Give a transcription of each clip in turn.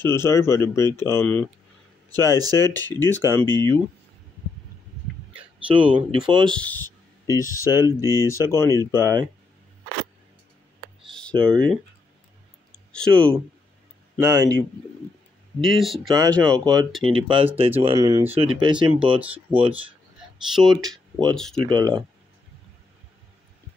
so sorry for the break. Um so i said this can be you. So the first is sell the second is buy. Sorry. So now in the this transaction occurred in the past 31 minutes. So the person bought what sold what two dollar.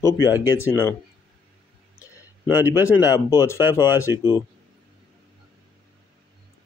Hope you are getting now. Now the person that bought five hours ago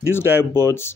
this guy bought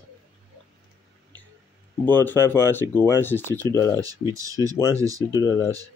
bought five hours ago one sixty two dollars with one sixty two dollars.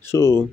So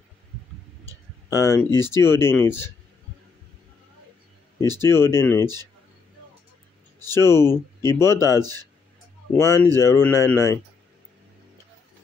and he's still holding it. He's still holding it. So he bought at one zero nine nine.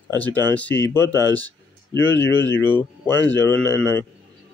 As you can see he bought as zero zero zero one zero nine nine.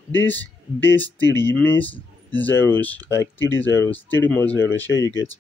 This base three means zeros like three zeros three more zeros sure you get.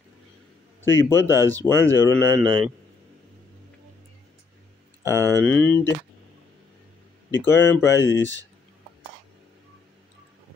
So you bought as 1099 and the current price is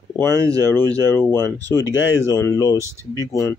1001 so the guy is on lost big one.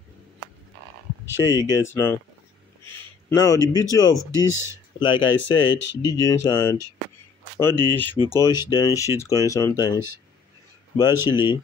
Sure you get now. Now the beauty of this like i said djs and all this we call them shit coin sometimes. But actually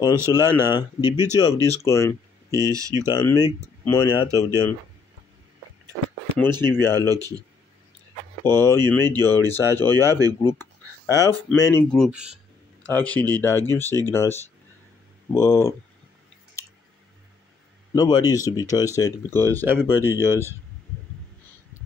on Solana, the beauty of this coin is you can make money out of them mostly if you are lucky or you made your research or you have a group. I have many groups actually that give signals, but nobody is to be trusted because everybody just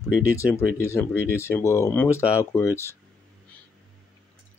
predicting, predicting, predicting, but most are accurate.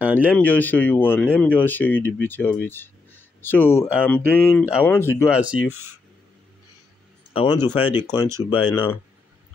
And let me just show you one. Let me just show you the beauty of it. So I'm doing, I want to do as if I want to find a coin to buy now.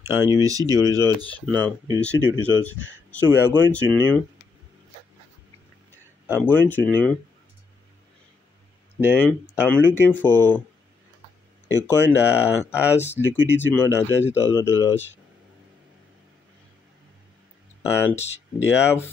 And you will see the results now. You will see the results. So we are going to new. I'm going to new. Then I'm looking for a coin that has liquidity more than twenty thousand dollars and they have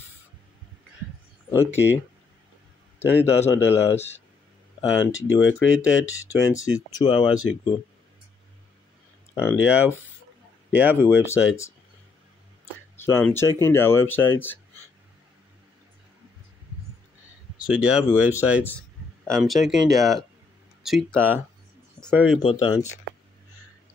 okay twenty thousand dollars and they were created 22 hours ago. And they have they have a website. So i'm checking their website. So they have a website. I'm checking their twitter. Very important.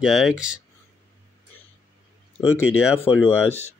Their x. Okay they have followers.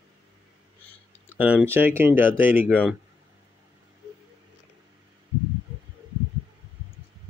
And i'm checking their telegram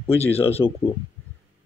which is also cool.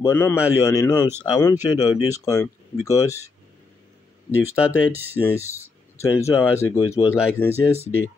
But normally on the norms, I won't trade on this coin because they've started since 22 hours ago. It was like since yesterday.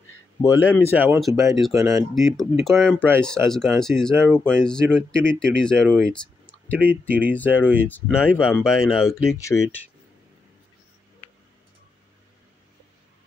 But let me say I want to buy this coin and the, the current price as you can see is 0 0.03308. 3308. Now if I'm buying I'll click trade.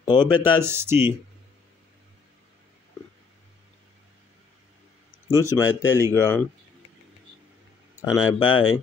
Or better still go to my telegram and I buy,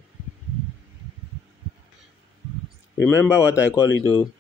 remember what I call it though,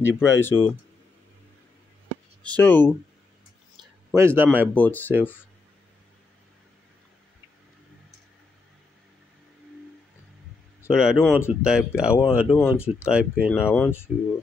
the price oh. So, where's that my bot self? Sorry, I don't want to type. I want. I don't want to type in. I want to.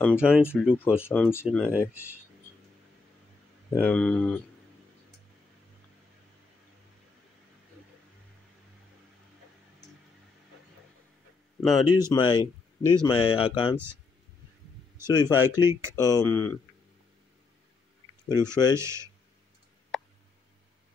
I'm trying to look for something else. Um. Now this is my this is my account. So if i click um refresh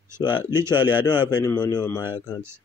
so I, literally i don't have any money on my account.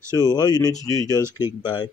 So all you need to do is just click buy.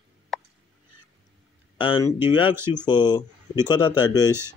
And they will ask you for the contract address.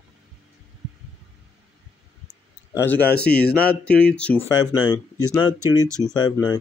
As you can see it's not 3259 it's not 3259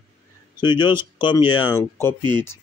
so you just come here and copy it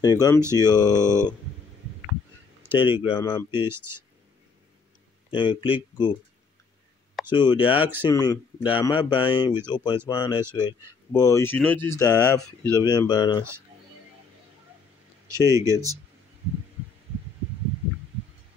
Then you come to your telegram and paste then you click go. So they're asking me that am i buying with 0.1 as well but you should notice that i have is of imbalance share you get.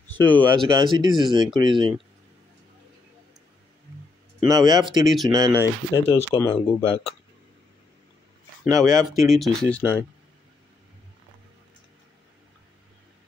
So as you can see this is increasing. Now we have 3 to 9 9 let us come and go back. Now we have 3 to 6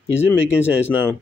is it making sense now?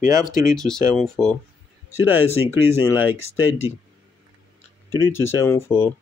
We have 3 to 7 4 see that it's increasing like steady. 3 to 7 4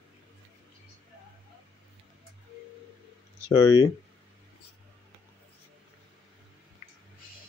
sorry.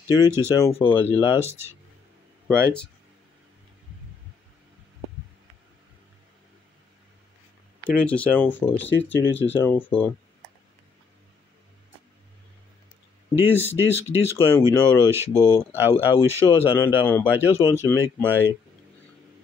3 to 7 4 was the last right? Three to seven four. Six three to seven four this this this coin will not rush but i i will show us another one but i just want to make my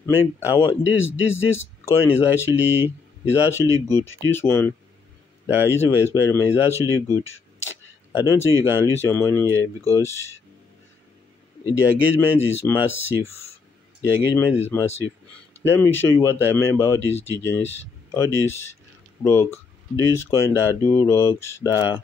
make i want this this this coin is actually is actually good. This one that i using for experiment is actually good. I don't think you can lose your money here because the engagement is massive. The engagement is massive. Let me show you what i meant by all these DJs all these rock this coin that do rocks that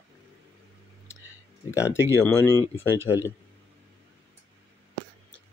you can take your money eventually.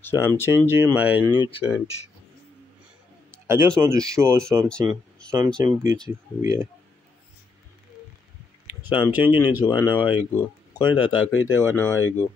So i'm changing my new trend. I just want to show something something beautiful here. So i'm changing it to one hour ago. Coin that i created one hour ago.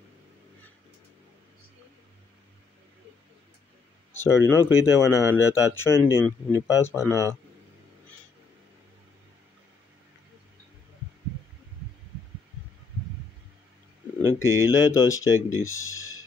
Sorry not created one hour that are trending in the past one hour Okay, let us check this.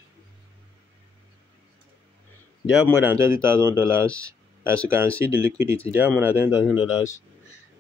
They have more than twenty thousand dollars. As you can see, the liquidity they have more than ten thousand dollars.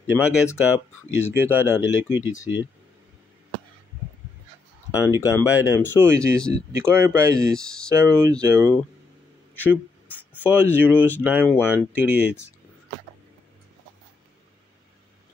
The market cap is greater than the liquidity, and you can buy them. So it is the current price is zero zero three four zeros nine one three eight.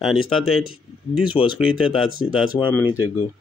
And it started. This was created at that's one minute ago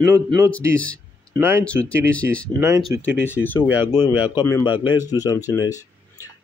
note note this. 9 to 36 9 to 36 so we are going we are coming back. Let's do something else.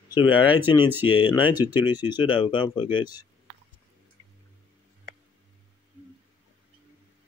So we are writing it here. 9 to 36 so that we can't forget.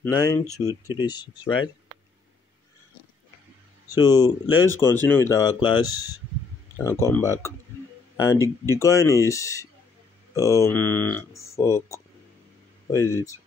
9 to 36 right? So let's continue with our class and come back. And the, the coin is um fuck what is it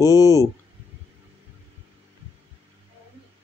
Oh,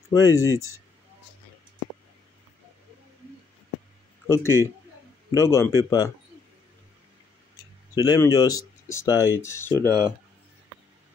where is it? Okay, dog on paper. So let me just start it so that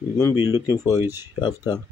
you won't be looking for it after.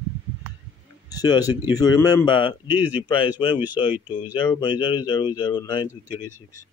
So if you remember, this is the price when we saw it to 0 0.0009236.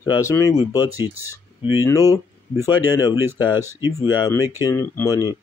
So assuming we bought it, we know before the end of this class if we are making money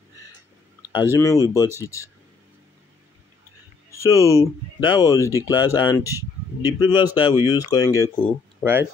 assuming we bought it. So that was the class and the previous slide we used CoinGecko right?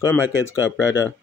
Coin market cap rather.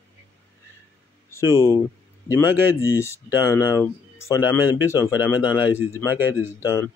So the market is down now. Fundamental based on fundamental analysis the market is down.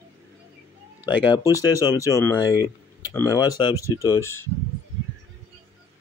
Like i posted something on my on my whatsapp status.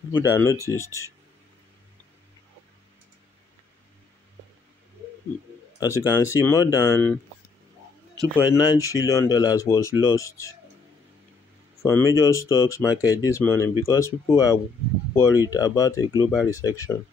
People that noticed As you can see, more than $2.9 trillion was lost from major stocks market this morning because people are worried about a global recession.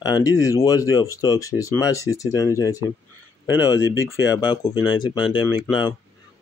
And this is worst day of stocks since March 16, 2020, when there was a big fear about COVID-19 pandemic. Now,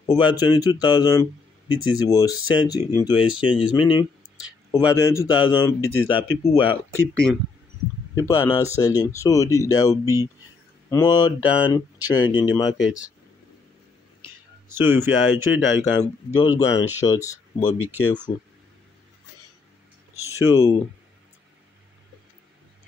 over 22,000 BTC was sent into exchanges, meaning over 22,000 BTC that people were keeping, people are now selling. So there will be more than trend in the market. So if you are a trader, you can just go and short, but be careful. So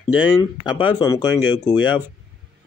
then apart from CoinGecko, we have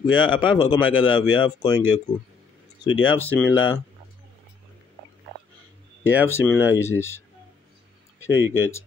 we have apart from CoinMarketCap, we have CoinGecko. So they have similar they have similar uses. Here you get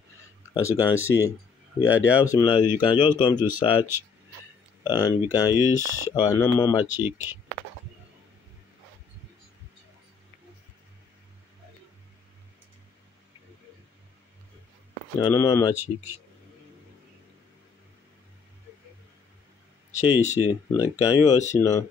as you can see. Yeah, they have similar You can just come to search and we can use our normal magic. Our normal magic. Shey you see? Can you all see now?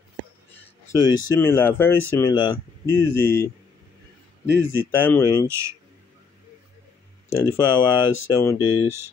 So it's similar very similar. This is the this is the time range. 24 hours 7 days.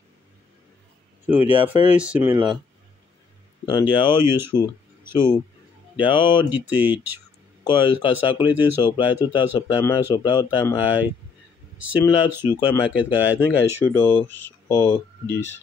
So they are very similar and they are all useful. So they are all detailed. Cause calculating supply total supply minus supply all time high. Similar to coin market cap i think i showed us all this.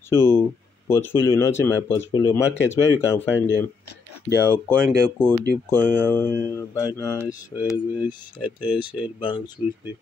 So portfolio not in my portfolio. Market where you can find them? They are CoinGecko, Deepcoin, Binance, Coinbase, ETH, Bank, Swoopay.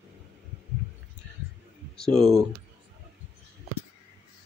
So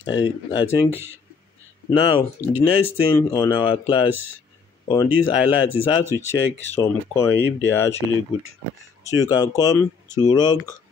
I I think now the next thing on our class on this highlight is how to check some coin if they are actually good. So you can come to rock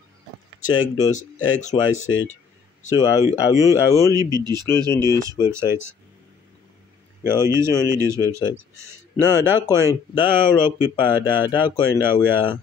check those xyz. So I I will I will only be disclosing this website we are using only this website now that coin that rock paper that that coin that we are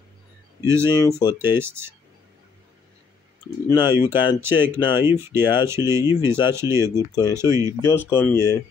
using for test now you can check. Now if they actually if it's actually a good coin so you just come here.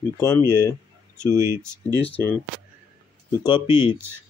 You come here to it this thing. You copy it.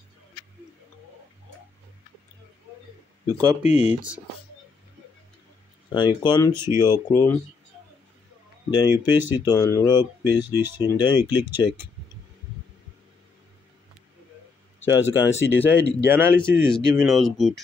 You copy it. And you come to your chrome. Then you paste it on rock paste this thing. Then you click check. So as you can see they said the analysis is giving us good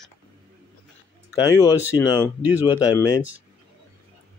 can you all see now? This is what i meant.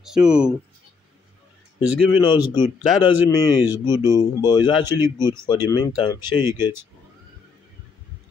So it's giving us good. That doesn't mean it's good though but it's actually good for the meantime Sure you get?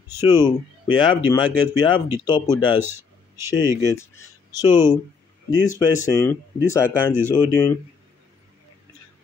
So we have the market we have the top orders Sure you get? So this person this account is holding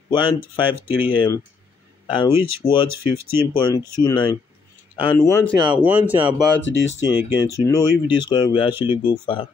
153m and which worth 15.29 and one thing one thing about this thing again to know if this coin will actually go far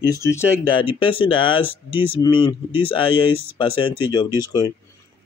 is to check that the person that has this mean this highest percentage of this coin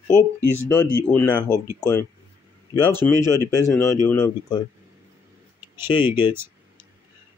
hope is not the owner of the coin. You have to make sure the person is not the owner of the coin. Share you get?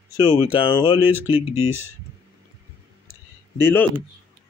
So we can always click this. The lot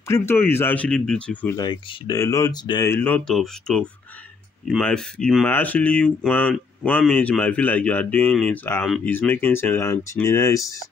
crypto is actually beautiful like there are a lot there are a lot of stuff. You might you might actually one one minute you might feel like you are doing it um is making sense and the next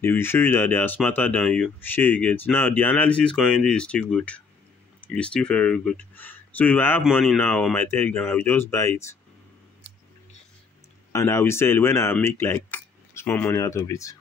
they will show you that they are smarter than you. Sure you get now the analysis currently is still good. It's still very good. So if i have money now on my telegram i will just buy it. And i will sell when i make like small money out of it.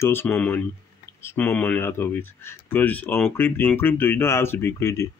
Just small money. Small money out of it. Because on crypto in crypto you don't have to be greedy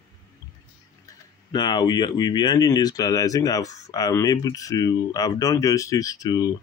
now we we be ending this class. I think i've i'm able to i've done justice to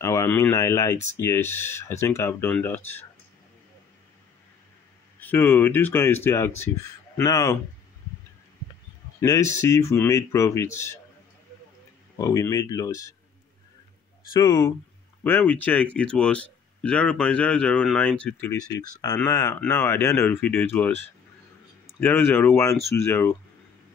our main highlights. Yes i think i've done that. So this coin is still active. Now let's see if we made profits or we made loss. So when we check it was 0.009236 and now now at the end of the video it was 00120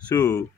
so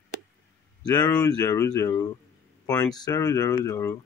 000 point zero zero zero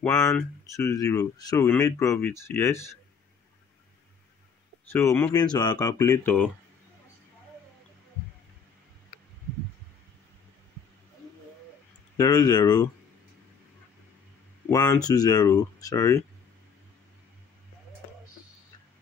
one two zero. So we made profit yes? So moving to our calculator. Zero zero one two zero sorry minus zero point zero zero zero nine nine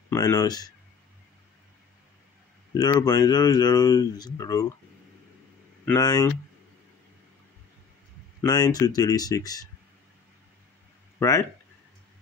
two three six. Right?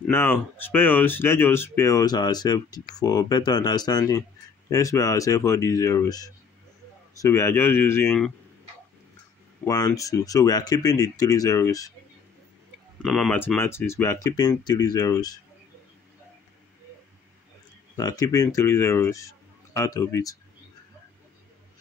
Now spare us let's just spare us ourselves for better understanding. Let's spare ourselves all these zeros. So we are just using one two. So we are keeping the three zeros. Normal mathematics, we are keeping three zeros. Are keeping three zeros out of it.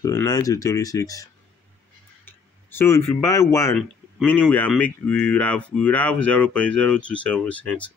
So 9 to 36. So if you buy one, meaning we are make we will have we will have 0 0.027 cents.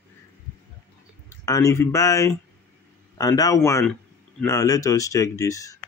And if you buy and that one now let us check this.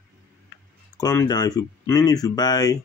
Come down if you meaning if you buy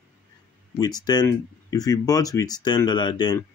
with 10 if you bought with 10 dollar then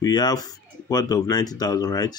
we have worth of 90,000, right?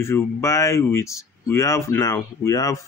If you buy with we have now we have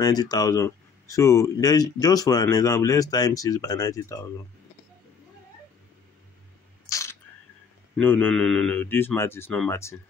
ninety thousand. So let's just for an example let's times this by ninety thousand. No no no no no this math is not matching.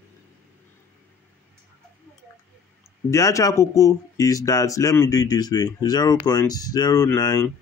The actual koko is that let me do it this way zero point zero nine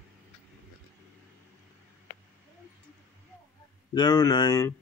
zero nine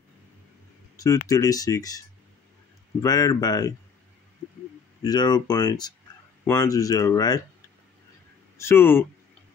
two three six divided by zero point one two zero right? So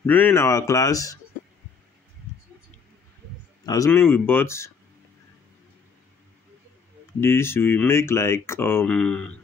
during our class assuming we bought this we make like um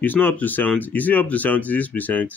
it's not up to 70 is it up to 76 percent?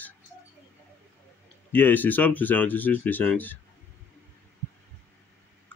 Yes it's up to 76 percent.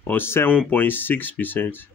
Or 7.6 percent.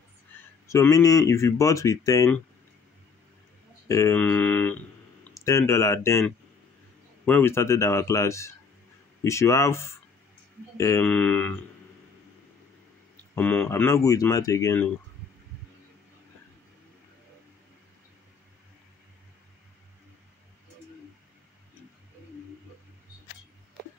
So meaning if you bought with 10 um 10 dollar then when we started our class we should have um i'm not good with math again oh.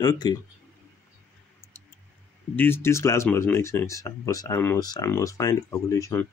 okay. This this class must make sense. I must i must i must find the calculation.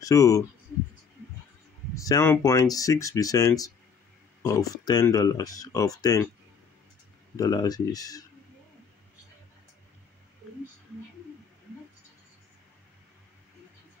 So 7.6 percent of ten dollars of ten dollars is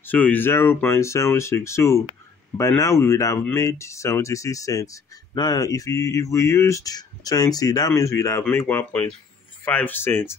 so it's 0.76 so by now we would have made 76 cents. Now if you if we used 20 that means we'd have made 1.5 cents.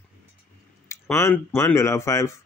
One one dollar five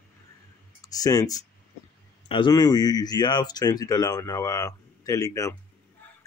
cents assuming we if you have 20 dollar on our telegram.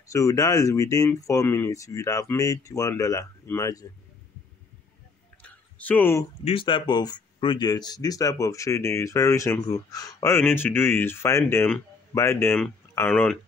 So that is within four minutes we would have made one dollar imagine. So this type of projects this type of trading is very simple. All you need to do is find them buy them and run.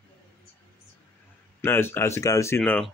Now as you can see now